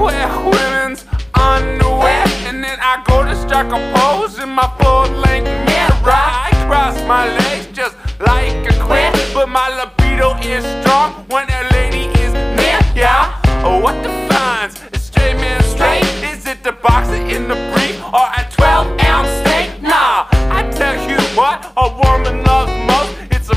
wear women's underwear, and then I go to strike a pose in my full length mirror. I cross my legs just like a queer, but my libido is strong when a lady is near. Yeah, oh, what defines a straight man straight? Is it the boxer in the brief or a 12 ounce steak? Nah, I tell you what, a woman loves most. It's a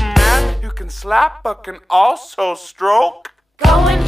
man who can slap but can also stroke. Going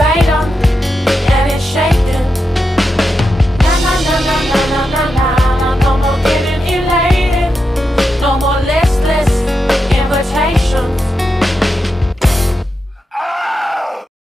in the